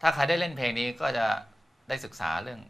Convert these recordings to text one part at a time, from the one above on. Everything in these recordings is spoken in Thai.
ถ้าใครได้เล่นเพลงนี้ก็จะได้ศึกษาเรื่อง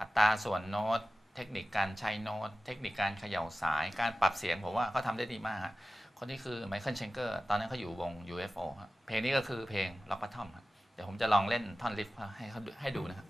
อัตราส่วนโน้ต เทคนิคการใช้โน้ต เทคนิคการเขย่าสาย การปรับเสียงผมว่าเขาทำได้ดีมากฮะ คนนี้คือไมเคิลเชงเกอร์ ตอนนั้นเขาอยู่วง UFO ฮะ เพลงนี้ก็คือเพลงล็อกปัททอมเดี๋ยวผมจะลองเล่นท่อนลิฟให้เขาให้ดูนะครับ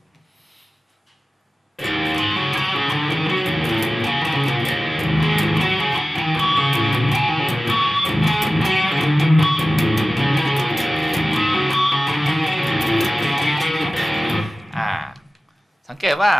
สังเกตว่า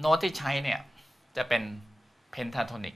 โน้ตที่ใช้เนี่ย จะเป็นเพนทาโทนิก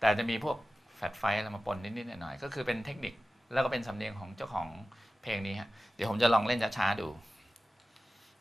แต่จะมีพวกแฟดไฟอะไรมาปนนิดๆหน่อยๆก็คือเป็นเทคนิคแล้วก็เป็นสำเนียงของเจ้าของเพลงนี้ฮะเดี๋ยวผมจะลองเล่นช้าๆดู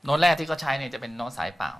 โน้ตแรกที่เขาใช้เนี่ยจะเป็นโน้ตสายเปล่า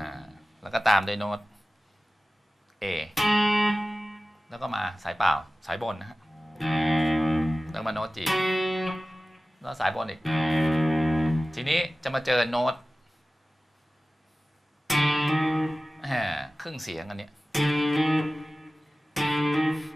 อ่าแล้วก็ตามด้วยโน้ต A แล้วก็มาสายเปล่าสายบนนะฮะแล้วมาโน้ต G แล้วสายบนอีก ทีนี้จะมาเจอโน้ตครึ่งเสียงอันนี้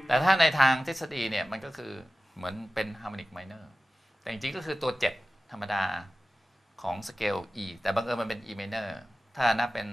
แต่ถ้าในทางทฤษฎีเนี่ยมันก็คือเหมือนเป็นฮาร์โมนิกไมเนอร์ แต่จริงๆก็คือตัว 7 ธรรมดาของสเกล E แต่บังเอิญมันเป็น E minor ถ้านับเป็น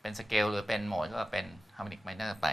เป็นสเกลหรือเป็นโหมดก็เป็นฮาร์โมนิกไมเนอร์ไป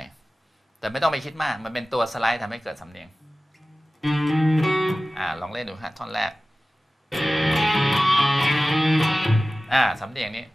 แต่ไม่ต้องไปคิดมาก มันเป็นตัวสไลด์ทำให้เกิดสำเนียง อ่า ลองเล่นดูฮะท่อนแรก อ่าสำเนียงนี้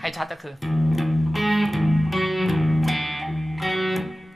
ให้ชัดก็คือ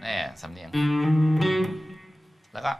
นี่สำเนียง แล้วก็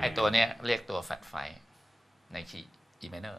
ไอตัวเนี้ยเรียกตัวแฟตไฟในคีย์ E minor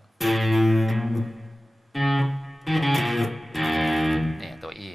เนี่ยตัว E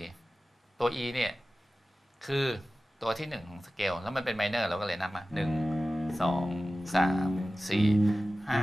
ตัว E เนี่ย คือ ตัวที่หนึ่งของสเกลแล้วมันเป็นไมเนอร์เราก็เลยนับมาหนึ่งสองสามสี่ห้า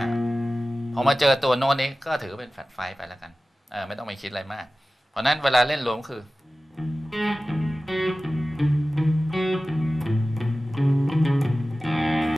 พอมาเจอตัวโน้ตนี้ก็ถือเป็นแฟลตไฟไปแล้วกันเออไม่ต้องไปคิดอะไรมาก เพราะนั้นเวลาเล่นรวมคือ